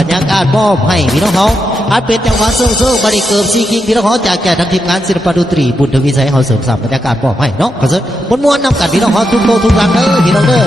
บรรยากาศมอบให้พี่น้องเขาอาจเป็นจังหวะโซ่ๆบริเกิมซีคิงพี่น้องเขาจากแก่ทั้งทีมงานศิลปะดนตรีบุญทวีไสยเขาเสริมสร้างบรรยากาศมอบให้เนาะขอเสริมมวนนำกันพี่น้องเขาทุกโลทุกรังเด้อพี่น้องเด้อ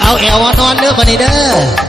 เอาแอลนอนเด้อคนนี้เด้อ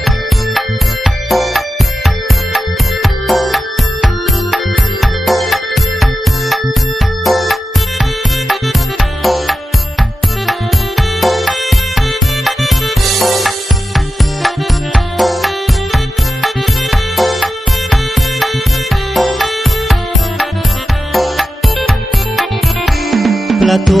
ประตู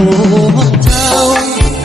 ห้องเช่า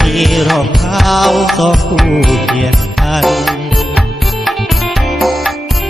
มีรองเท้าสองคู่เคียงกัน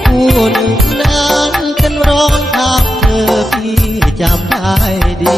คู่หนึ่งนั้นเป็นรองเท้าเธอพี่จำได้ดี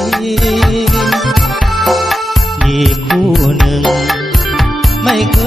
อีกคู่หนึ่ง ไม่เค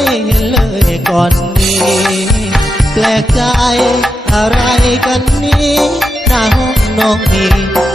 ยเห็นเลยก่อนนี้ แปลกใจอะไรกันนี้หน้าห้องน้องมี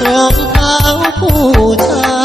รองเท้าผู้ชาย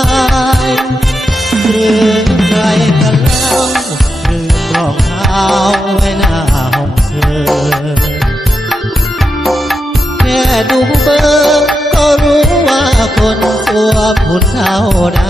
ดูเบอร์ก็รู้ว่าคนตัวผุนเท่าใด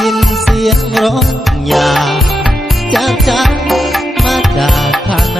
ยินเสียงร้องอย่าจากจังมาจากข้างใน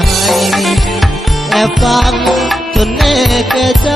แอบฟังจนแน่แก่ใจ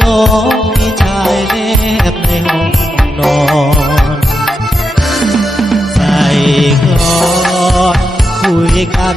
น้องมีชายแนบในห้องนอนใส่กอนคุยกัน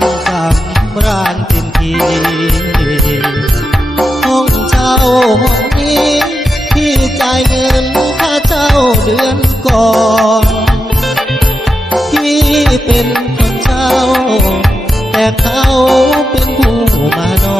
เขาเป็นผู้มานอ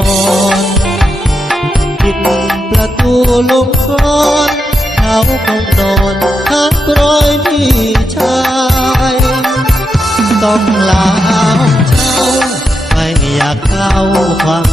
นปิดประตูลงกรอนเขาคงนอนทักรอยพี่ชายต้องลาเช่าไม่อยากเข้าความ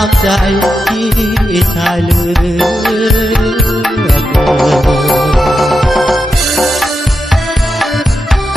างยามใจที่ชายเลือเกิ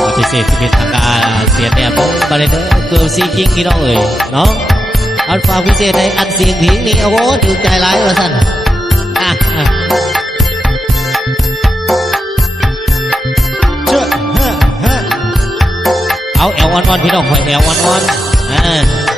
นพิเศษที่เป็นทางการเสียเนี่ยผมบาเลเดอร์เกิร์ลซีคิงพี่น้องเอ๋ยเนาะอันฝาพิเศษในอันเสียงผีนี่โอ้โหดูใจร้ายว่าสั่นอะเอาแอลวันวันพี่น้องคอยแอลวันวันอ่า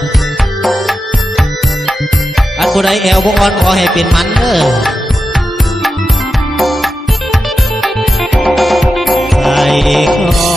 ผู้ใดแอลบงออนขอให้เป็นมันเด้อใส่กลอ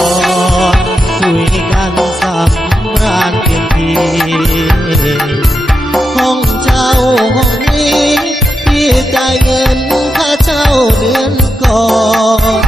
คุยกันสำราญเพียงทีห้องเช่าห้องนี้พี่จ่ายเงินค่าเช่าเดือนก่อน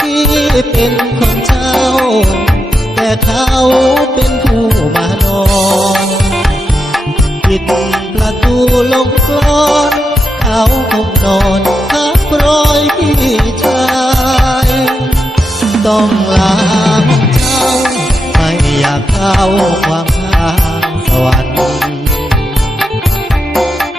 พี่เป็นคนเช่า แต่เขาเป็นผู้มานอน ต้องลาเจ้าไม่อยากเข้าความทางสวรรค์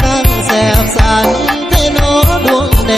ช่างแสบสันเทนอดวงแด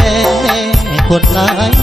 งคนหลาย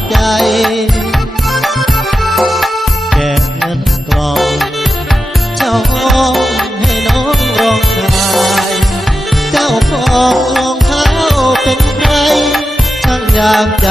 ยามใจ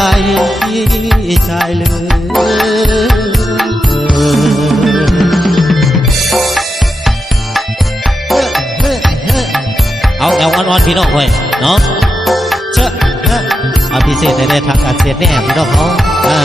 ที่ชายเลือเกินเอาอลวันวันพี่น้องคอยเนาะเจ้าเอาพิเศษในได้ทางการเสียแน่พี่น้องเขาอ่า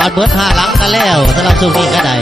อันเบิร์ดห้าหลังกันแล้วสำหรับช่วงนี้ก็ได้